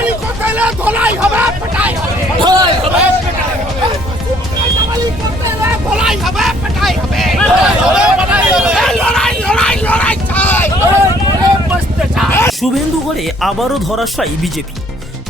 দামালি করতে এলে ধলাই হবে পেটাই হবে। ধলাই হবে। পেটাই হবে। দামালি করতে এলে ধলাই হবে পেটাই হবে। ধলাই হবে পেটাই হবে। লড়াই লড়াই লড়াই চাই। বসতে চাই আবারও ধরাশায়ী বিজেপি।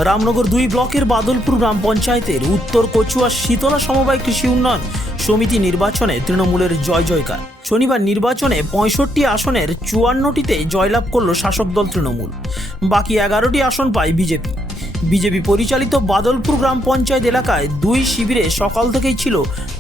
রামনগর দুই ব্লকের বাদলপুর গ্রাম পঞ্চায়েতের উত্তর কচুয়া শীতলা সমবায় কৃষি উন্নয়ন সমিতি নির্বাচনে তৃণমূলের জয় জয়কার। শনিবার নির্বাচনে পঁয়ষট্টি আসনের চুয়ান্নটিতে জয়লাভ করল শাসক দল তৃণমূল। বাকি এগারোটি আসন পায় বিজেপি। বিজেপি পরিচালিত বাদলপুর গ্রাম পঞ্চায়েত এলাকায় দুই শিবিরে সকাল থেকেই ছিল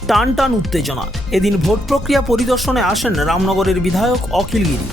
টান টান উত্তেজনা। এদিন ভোট প্রক্রিয়া পরিদর্শনে আসেন রামনগরের বিধায়ক অখিল গিরি।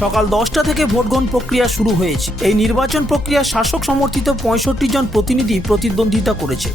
সকাল দশটা থেকে ভোটগ্রহণ প্রক্রিয়া শুরু হয়েছে। এই নির্বাচন প্রক্রিয়া শাসক সমর্থিত পঁয়ষট্টি জন প্রতিনিধি প্রতিদ্বন্দ্বিতা করেছে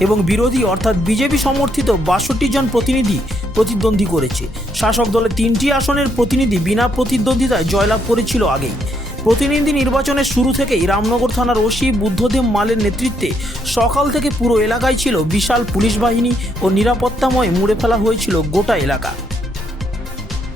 এবং বিরোধী অর্থাৎ বিজেপি সমর্থিত বাষট্টি জন প্রতিনিধি প্রতিদ্বন্দ্বী করেছে। শাসক দলের তিনটি আসনের প্রতিনিধি বিনা প্রতিদ্বন্দ্বিতায় জয়লাভ করেছিল আগেই। প্রতিনিধি নির্বাচনের শুরু থেকেই রামনগর থানার ওসি বুদ্ধদেব মালের নেতৃত্বে সকাল থেকে পুরো এলাকায় ছিল বিশাল পুলিশ বাহিনী ও নিরাপত্তাময় মুড়ে ফেলা হয়েছিল গোটা এলাকা।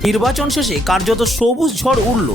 নির্বাচন শেষে কার্যত সবুজ ঝড় উঠল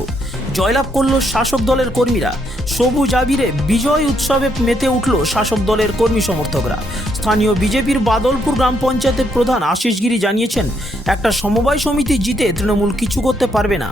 জয়লাভ করল শাসক দলের কর্মীরা। সবুজ আবিরে বিজয় উৎসবে মেতে উঠল শাসক দলের কর্মী সমর্থকরা। স্থানীয় বিজেপির বাদলপুর গ্রাম পঞ্চায়েতের প্রধান আশিস গিরি জানিয়েছেন, একটা সমবায় সমিতি জিতে তৃণমূল কিছু করতে পারবে না।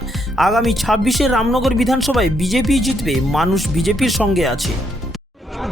আগামী ছাব্বিশে রামনগর বিধানসভায় বিজেপি জিতবে, মানুষ বিজেপির সঙ্গে আছে।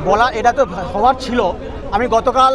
বলা, এটা তো হওয়ার ছিল। আমি গতকাল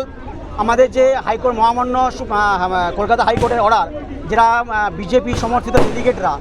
আমাদের যে হাইকোর্ট মহামান্য আহ, কলকাতা হাইকোর্টের অর্ডার যারা বিজেপি সমর্থিত ডেলিগেটরা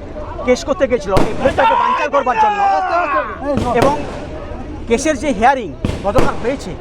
কেস করতে গেছিল এই ভোটটাকে বাঞ্চার করবার জন্য। এবং কেসের যে হিয়ারিং গতকাল হয়েছে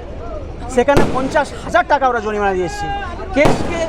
সেখানে পঞ্চাশ হাজার টাকা ওরা জরিমানা দিয়েছে। কেসকে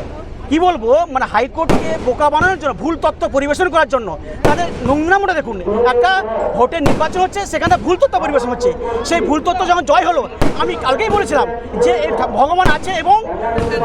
কি বলব? মানে হাইকোর্টকে বোকা বানানোর জন্য, ভুল তথ্য পরিবেশন করার জন্য। তাদের নোংরা নোংরামোটা দেখুন। একটা ভোটের নির্বাচন হচ্ছে, সেখানে ভুল তথ্য পরিবেশন হচ্ছে। সেই ভুল তথ্য যখন জয় হলো, আমি কালকেই বলেছিলাম যে ভগবান আছে এবং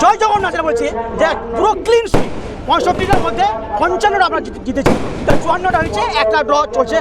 জয় জগন্নাথ বলছে যে পুরো ক্লিন সুইপ পঁয়ষট্টিটার মধ্যে পঞ্চান্নটা আমরা জিতে- জিতেছি। তো চুয়ান্নটা হয়েছে, একটা ড্র চলছে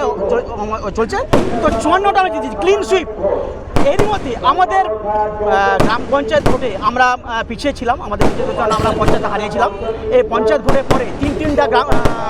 চলছে। তো চুয়ান্নটা আমরা জিতেছি ক্লিন সুইপ আমাদের গ্রাম পঞ্চায়েত ভোটে আমরা পিছিয়ে ছিলাম আমাদের ছিলাম, আমরা পঞ্চায়েত হারিয়েছিলাম এই পঞ্চায়েত ভোটের পরে তিন তিনটা গ্রাম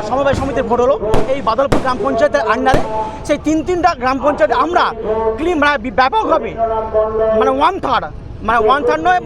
সমবায় সমিতির ভোট হলো। এই বাদলপুর গ্রাম পঞ্চায়েতের আন্ডারে সেই তিন তিনটা গ্রাম পঞ্চায়েতে আমরা ক্লিন মানে ব্যাপকভাবে মানে ওয়ান থার্ড মানে ওয়ান থার্ড নয়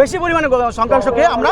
বেশি পরিমাণে সংখ্যাংশকে আমরা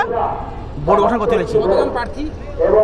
ভোট গঠন করতে পেরেছি।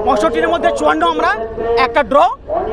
পঁয়ষট্টির মধ্যে চুয়ান্ন আমরা একটা ড্র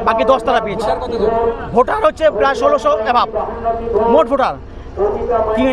বাকি দশ তারা পেয়েছি। ভোটার হচ্ছে প্রায় ষোলোশো এভাব মোট ভোটার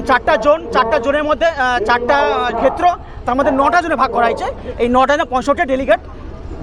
চারটা জোন, চারটা জোনের মধ্যে চারটা ক্ষেত্র। তার মধ্যে নটা জোনে ভাগ করা হয়েছে। এই নটা জনে পঁয়ষট্টি ডেলিগেট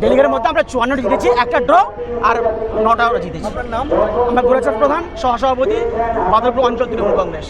ডেলিগেটের মধ্যে আমরা চুয়ান্ন জিতেছি, একটা ড্র আর নটা জিতেছি। আমরা গোরাচাঁদ প্রধান, সহসভাপতি, বাদলপুর অঞ্চল তৃণমূল কংগ্রেস।